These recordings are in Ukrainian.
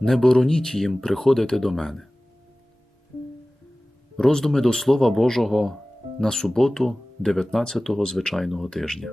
не бороніть їм приходити до мене. Роздуми до Слова Божого на суботу 19-го звичайного тижня,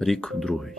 рік другий.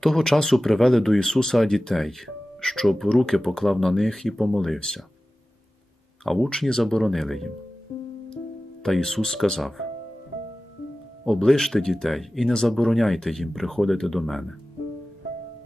Того часу привели до Ісуса дітей, щоб руки поклав на них і помолився. А учні заборонили їм. Та Ісус сказав: Оближте дітей і не забороняйте їм приходити до мене,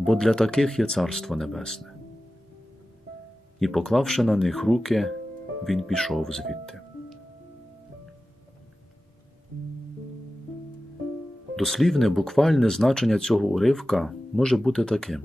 бо для таких є Царство Небесне. І, поклавши на них руки, він пішов звідти. Дослівне буквальне значення цього уривка може бути таким.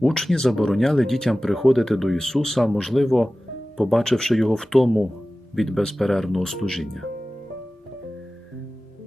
Учні забороняли дітям приходити до Ісуса, можливо, побачивши Його втому від безперервного служіння.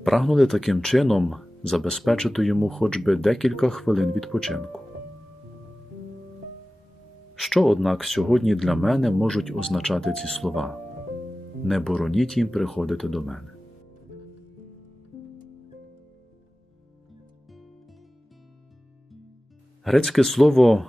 Прагнули таким чином забезпечити йому хоч би декілька хвилин відпочинку. Що, однак, сьогодні для мене можуть означати ці слова Не бороніть їм приходити до мене. Грецьке слово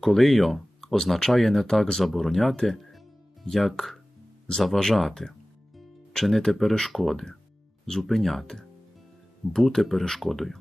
колийо означає не так забороняти, як заважати, чинити перешкоди, зупиняти, бути перешкодою.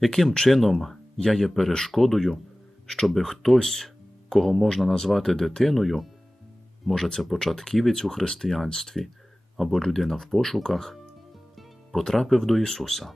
Яким чином я є перешкодою, щоби хтось, кого можна назвати дитиною, може це початківець у християнстві або людина в пошуках, потрапив до Ісуса?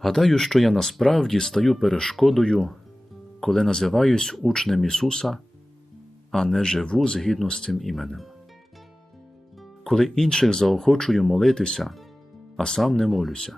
Гадаю, що я насправді стаю перешкодою, коли називаюсь учнем Ісуса, а не живу згідно з цим іменем. Коли інших заохочую молитися, а сам не молюся,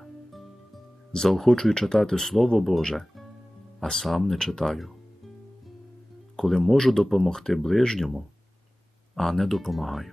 заохочую читати Слово Боже, а сам не читаю, коли можу допомогти ближньому, а не допомагаю.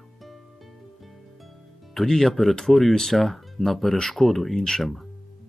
Тоді я перетворююся на перешкоду іншим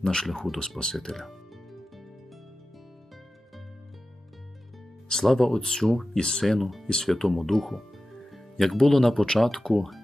на шляху до Спасителя. Слава Отцю і Сину, і Святому Духу, як було на початку,